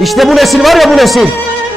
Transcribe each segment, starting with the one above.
İşte bu nesil var ya bu nesil.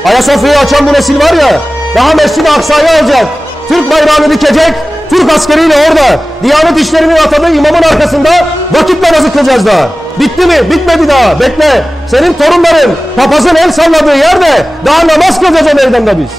Ayasofya'yı açan bu nesil var ya. Daha Mescid-i Aksa'yı alacak. Türk bayrağını dikecek. Türk askeriyle orada. Diyanet işlerinin atadığı imamın arkasında vakit namazı kılacağız daha. Bitti mi? Bitmedi daha. Bekle. Senin torunların papazın el salladığı yerde daha namaz kılacağız o meydanda biz.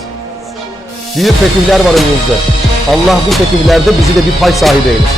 Büyük fetihler var önümüzde. Allah bu fetihlerde bizi de bir pay sahibi eylesin.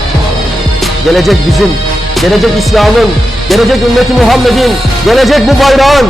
Gelecek bizim, gelecek İslam'ın, gelecek ümmeti Muhammed'in, gelecek bu bayrağın.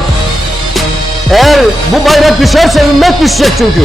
Eğer bu bayrak düşerse ümmet düşecek çünkü.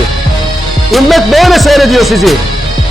Ümmet böyle seyrediyor sizi.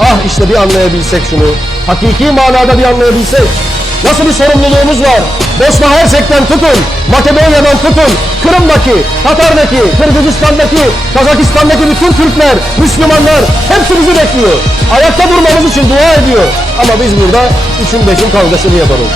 Ah işte bir anlayabilsek şunu. Hakiki manada bir anlayabilsek. Nasıl bir sorumluluğumuz var? Bosna Hersek'ten tutun, Makedonya'dan tutun, Kırım'daki, Tatar'daki, Kırgızistan'daki, Kazakistan'daki bütün Türkler, Müslümanlar hepsi bizi bekliyor. Ayakta durmamız için dua ediyor. Ama biz burada üçün beşin kavgasını yapalım.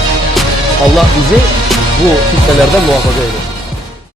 Allah bizi bu fitnelerden muhafaza eylesin.